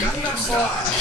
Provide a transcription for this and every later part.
Gangnam Style.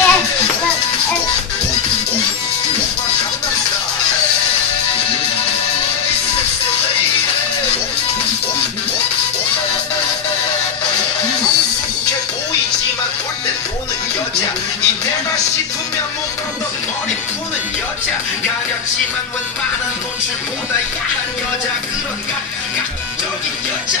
때 보는 여자. 이때가 싶으면 묶어도 머리 푸는 여자. 가렸지만 웬만한 노출보다 야한 여자. 그런 감각적인 여자.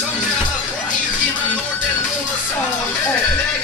정말 보이지만 놀때 노는 선호